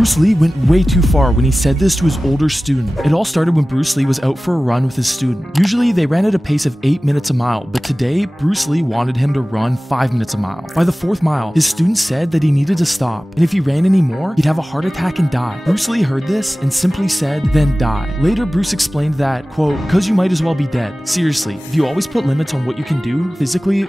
Bruce Lee went way too far when he said this to his older student. It all started when Bruce Lee was out for a run with his student. Usually they ran at a pace of 8 minutes a mile, but today Bruce Lee wanted him to run 5 minutes a mile. By the fourth mile, his student said that he needed to stop, and if he ran anymore, he'd have a heart attack and die. Bruce Lee heard this and simply said, then die. Later, Bruce explained that, quote, because you might as well be dead. Seriously, if you always put limits on what you can do, physically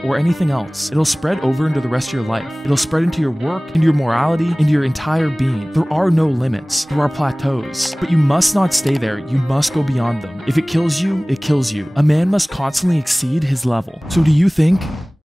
or anything else, it'll spread over into the rest of your life. It'll spread into your work, into your morality, into your entire being. There are no limits, there are plateaus. But you must not stay there, you must go beyond them. If it kills you, it kills you. A man must constantly exceed his level. So do you think